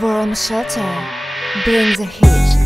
Warm shelter brings the heat.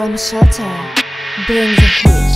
Warm shelter bring the heat.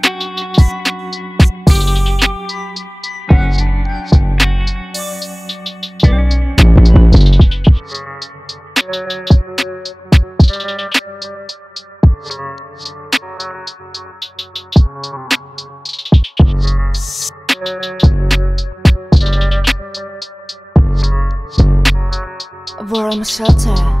warm shelter,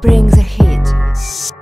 bring the heat.